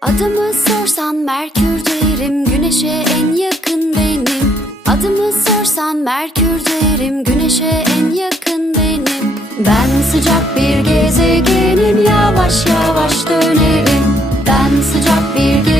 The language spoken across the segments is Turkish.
Adımı sorsan Merkür derim Güneşe en yakın benim. Adımı sorsan Merkür derim Güneşe en yakın benim. Ben sıcak bir gezegenim Yavaş yavaş dönerim. Ben sıcak bir gezegenim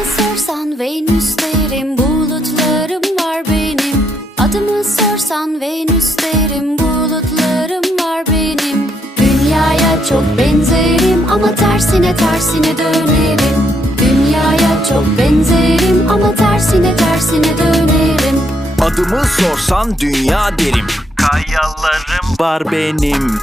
Adımı sorsan Venüs derim Bulutlarım var benim. Adımı sorsan Venüs derim Bulutlarım var benim. Dünyaya çok benzerim ama tersine tersine dönerim. Dünyaya çok benzerim ama tersine tersine dönerim. Adımı sorsan dünya derim Kayalarım var benim.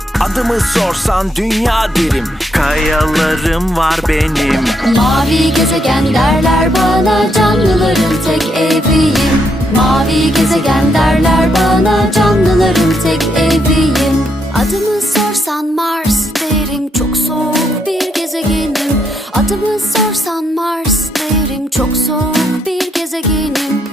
Adımı sorsan dünya derim. Kayalarım var benim. Mavi gezegen derler bana canlıların tek eviyim. Mavi gezegen derler bana canlıların tek eviyim. Adımı sorsan Mars derim çok soğuk bir gezegenim. Adımı sorsan Mars derim çok soğuk bir gezegenim.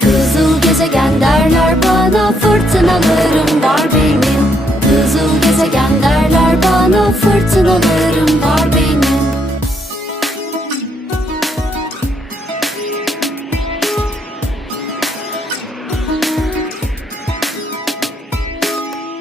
Kızıl gezegen derler bana fırtınalarım fırtınalarım var benim.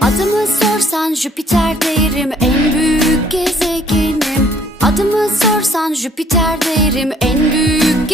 Adımı sorsan Jüpiter derim en büyük gezegenim. Adımı sorsan Jüpiter derim en büyük